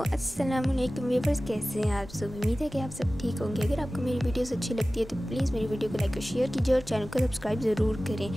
अस्सलाम वालेकुम व्यूवर्स कैसे हैं आप सब? उम्मीद है कि आप सब ठीक होंगे। अगर आपको मेरी वीडियोस अच्छी लगती है तो प्लीज़ मेरी वीडियो को लाइक और शेयर कीजिए और चैनल को सब्सक्राइब ज़रूर करें।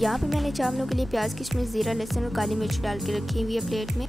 यहाँ पे मैंने चावलों के लिए प्याज, किशमिश, ज़ीरा, लहसुन और काली मिर्च डाल के रखी हुई है प्लेट में।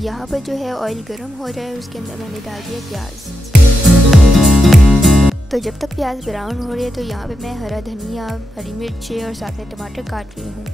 यहाँ पर जो है ऑयल गर्म हो रहा है, उसके अंदर मैंने डाल दिया प्याज। तो जब तक प्याज ब्राउन हो रही है तो यहाँ पे मैं हरा धनिया, हरी मिर्ची और साथ में टमाटर काट रही हूँ।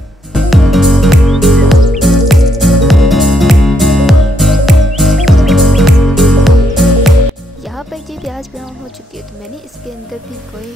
ब्राउन हो चुकी है तो मैंने इसके अंदर भी कोई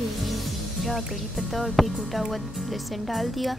जीरा कड़ी पत्ता और भी कूटा हुआ लहसुन डाल दिया।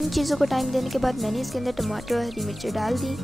इन चीज़ों को टाइम देने के बाद मैंने इसके अंदर टमाटर और हरी मिर्च डाल दी।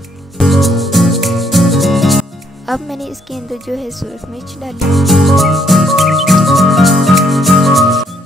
अब मैंने इसके अंदर जो है सूरख मिर्च डाली।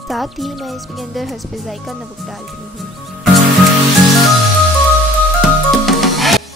साथ ही मैं इसके अंदर हंसपे जायका नमक डाल रही हूँ।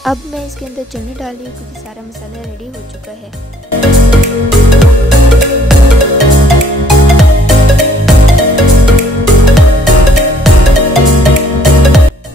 अब मैं इसके अंदर चने डाल रही हूँ क्योंकि सारा मसाला रेडी हो चुका है।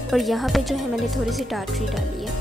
और यहाँ पे जो है मैंने थोड़ी सी टाटरी डाली है।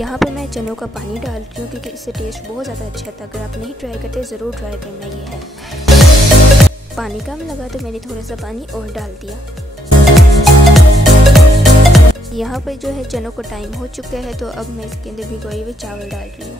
यहाँ पे मैं चनों का पानी डाल रही हूँ क्योंकि इससे टेस्ट बहुत ज़्यादा अच्छा था अगर आप नहीं ट्राई करते, ज़रूर ट्राई करना ये है। पानी कम लगा तो मैंने थोड़ा सा पानी और डाल दिया। यहाँ पर जो है चनों का टाइम हो चुका है तो अब मैं इसके अंदर भिगोए हुए चावल डाल रही हूँ।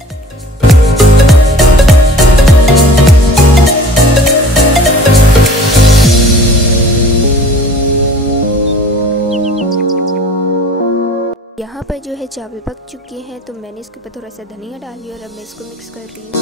यहाँ पर जो है चावल पक चुके हैं तो मैंने इसके ऊपर थोड़ा सा धनिया डाल लिया और अब मैं इसको मिक्स कर रही हूँ।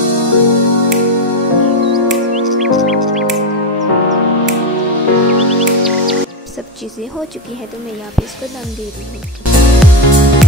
चीज़ें हो चुकी हैं तो मैं यहाँ पे इसको दम दे रही हूँ।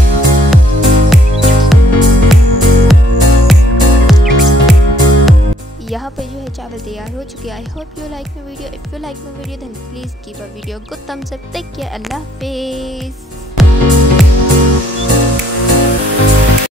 यहाँ पर जो है चावल तैयार हो चुके I hope you like my video if you like my video then please give a video good thumbs up take care अल्लाह हाफिज़